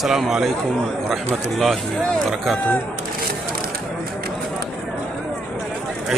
அஸ்லாம் வலைக்கும் வரமத்துல்லாஹி வரகாத்து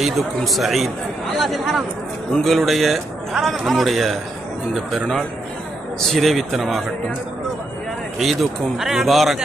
ஐதுக்கும் சயீத் உங்களுடைய நம்முடைய இந்த பெருநாள் சிறைவித்தனமாகட்டும் ஈதுக்கும் முபாரக்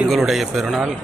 உங்களுடைய பெருநாள்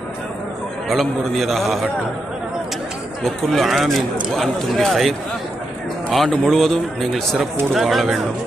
வளம் பொருந்தியதாக ஆகட்டும். ஒக்குல் ஆமின் அன் தும்பி ஃபைர் ஆண்டு முழுவதும் நீங்கள் சிறப்போடு வாழ வேண்டும்.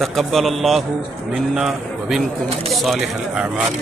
தக்கபல் அல்லாஹூ மின்னா வவின்கும் சாலிஹல் அமால்.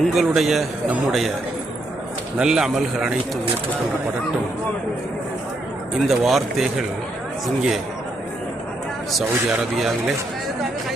உங்களுடைய நம்முடைய நல்ல அமல்கள் அனைத்தும் ஏற்றுக்கொள்ளப்படட்டும். இந்த வார்த்தைகள் இங்கே சவுதி அரேபியாவிலே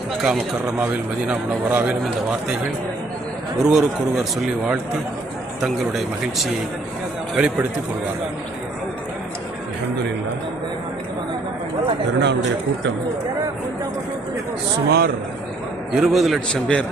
மக்கா முக்கர்ரமாவில் மதீனா முனவராவிலும் இந்த வார்த்தைகள் ஒருவருக்கொருவர் சொல்லி வாழ்த்தி தங்களுடைய மகிழ்ச்சியை வெளிப்படுத்திக் கொள்வார்கள். இல்லா பெருநாளுடைய கூட்டம் சுமார் இருபது லட்சம் பேர்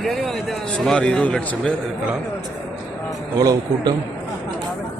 சுமார் இருபது லட்சம் பேர் இருக்கலாம். அவ்வளவு கூட்டம்.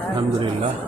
அல்ஹம்துலில்லாஹ்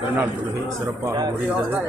பெருநாள் தொழுகை சிறப்பாக முடிந்தது.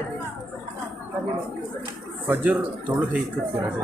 ஃபஜர் தொழுகைக்கு பிறகு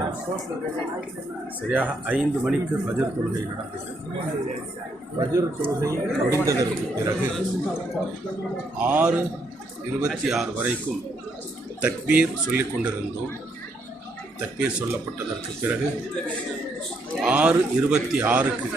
சரியாக ஐந்து மணிக்கு ஃபஜர் தொழுகை நடந்தது. ஃபஜர் தொழுகை முடிந்ததற்கு பிறகு ஆறு இருபத்தி ஆறு வரைக்கும் தக்பீர் சொல்லிக் கொண்டிருந்தோம். தக்பீர் சொல்லப்பட்டதற்கு பிறகு ஆறு இருபத்தி ஆறுக்கு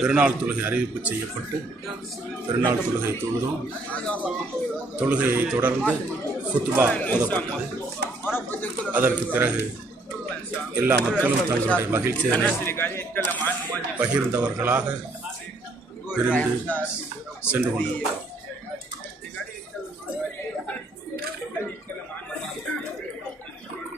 பெருநாள் தொழுகை அறிவிப்பு செய்யப்பட்டு பெருநாள் தொழுகை தொழுதோம். தொழுகையை தொடர்ந்து குத்துபா ஓதப்பட்டது அதற்கு பிறகு எல்லா மக்களும் தங்களுடைய மகிழ்ச்சியை பகிர்ந்தவர்களாக பிரிந்து சென்று கொண்டிருக்கிறோம்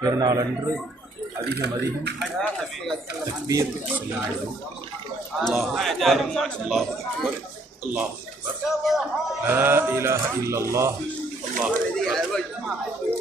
பெருநாளன்று அதிகம் அதிகம். தக்பீர். சொல்ல வேண்டும் அல்லாஹ் அக்பர். அல்லாஹ் அக்பர். அல்லாஹ் அக்பர். லா இலாஹ இல்லல்லாஹ். அல்லாஹ் அக்பர்.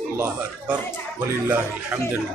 அல்லாஹ் அக்பர். வலில்லாஹி ஹம்தன்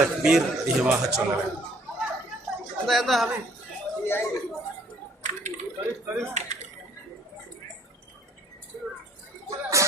தக்பீர் அதிகமாக சொல்ல வேண்டும்.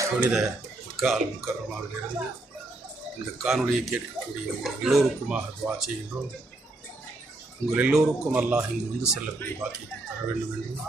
புனித கால் முக்கரமாவிலிருந்து இந்த காணொலியை கேட்கக்கூடிய உங்கள் எல்லோருக்குமாக துவா செய்கின்றோம். உங்கள் எல்லோருக்கும் அல்லாஹ் இங்கு வந்து செல்லக்கூடிய பாக்கியத்தை தர வேண்டும் என்றும்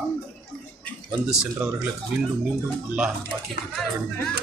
வந்து சென்றவர்களுக்கு மீண்டும் மீண்டும் அல்லாஹ் அந்த பாக்கியத்தை தர வேண்டும் என்று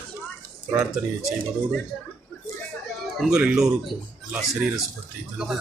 பிரார்த்தனையை செய்வதோடு உங்கள் எல்லோருக்கும் அல்லாஹ் சரீர சுகத்தை தந்து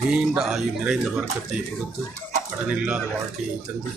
நீண்ட ஆயுள் நிறைந்த வர்க்கத்தை கொடுத்து கடனில்லாத வாழ்க்கையை தந்து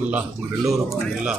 அல்லாஹ் உங்கள் எல்லோருக்கும் எல்லா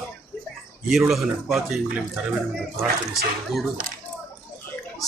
ஈருலக நட்பாக்கியங்களையும் தர வேண்டும் என்று பிரார்த்தனை செய்வதோடு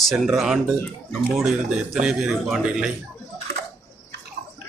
சென்ற ஆண்டு நம்மோடு இருந்த எத்தனை பேர் இவ்வாண்டு இல்லை?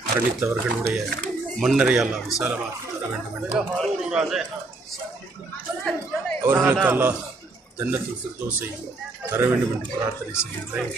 மரணித்தவர்களுடைய மன்னரை அல்லாஹ் தர வேண்டும் என்றும் அவர்களுக்கு அல்லாஹ் ஜன்னத்துல் ஃபிர்தோஸை தர வேண்டும் என்று பிரார்த்தனை செய்கின்றேன்.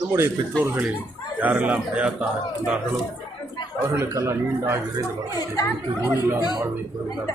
நம்முடைய பெற்றோர்களில் யாரெல்லாம் ஹயாத்தாக இருக்கின்றார்களோ அவர்களுக்கெல்லாம் நீண்ட ஆயுள் நிறைந்த வர்க்கத்தை கொடுத்து நோயில்லாத வாழ்வை குறைவில்லாத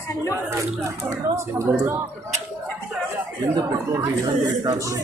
எந்த பெற்றோர்கள் இறந்துவிட்டார்களோ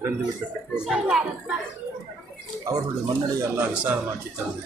இறந்துவிட்ட பெற்றோர்கள் அவர்களுடைய மன்னரை எல்லாம் விசாரமாக்கி தந்து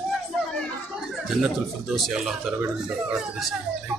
ஜன்னத்துல் ஃபிர்தோஸை எல்லாம் தர வேண்டும் என்ற பிரார்த்தனை செய்கிறேன்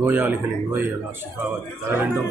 நோயாளிகளின் நோயை எல்லாம் சுகாவாக்கி தர வேண்டும்.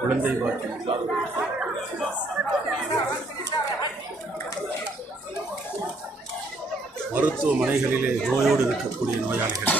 குழந்தை பாக்கியம் இல்லாதவர்களுக்கு மருத்துவமனைகளிலே நோயோடு இருக்கக்கூடிய நோயாளிகள்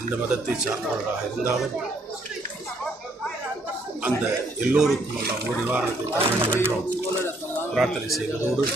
எந்த மதத்தை சார்ந்தவர்களாக இருந்தாலும் அந்த எல்லோருக்கும் எல்லாம் ஒரு நிவாரணத்தை தர வேண்டும் என்றும் பிரார்த்தனை செய்வதோடு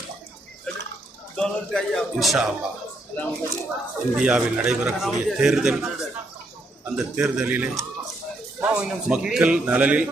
இன்ஷா அல்லா இந்தியாவில் நடைபெறக்கூடிய தேர்தல் அந்த தேர்தலிலே மக்கள் நலனில்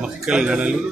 மக்கள் நலனில்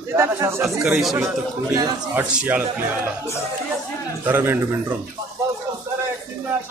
அக்கறை செலுத்தக்கூடிய ஆட்சியாளர்களை அல்லாஹ் தர வேண்டும் என்றும்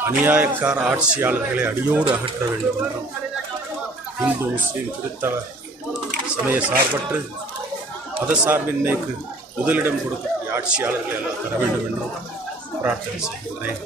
அநியாயக்கார ஆட்சியாளர்களை அடியோடு அகற்ற வேண்டும் என்றும் இந்து முஸ்லீம் கிறித்தவ சமய சார்பற்று மத சார்பின்மைக்கு முதலிடம் கொடுக்கக்கூடிய ஆட்சியாளர்களை எல்லாம் தர வேண்டும் என்றும் பிரார்த்தனை செய்கின்றேன்.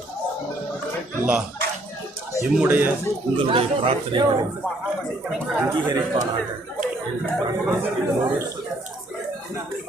அல்லாஹ் எம்முடைய உங்களுடைய பிரார்த்தனைகளை அங்கீகரிப்பானாக என்று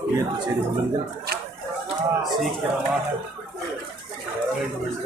முயற்சி செய்து கொள்ளுங்கள். சீக்கிரமாக வர வேண்டும் என்று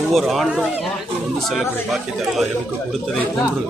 ஒவ்வொரு ஆண்டும் வந்து செல்லக்கூடிய பாக்கியத்தை அல்லா எனக்கு கொடுத்ததை போன்று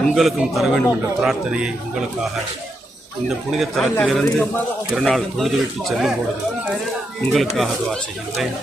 உங்களுக்கும் தர வேண்டும் என்ற பிரார்த்தனையை உங்களுக்காக இந்த புனித தலத்திலிருந்து திருநாள் தொழுதுவிட்டு செல்லும் பொழுது உங்களுக்காக துவா செய்கின்றேன்.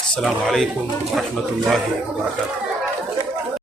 அஸ்லாம் வலைக்கம் வரமத்துல்லாஹி வரகாத்து